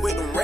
with them.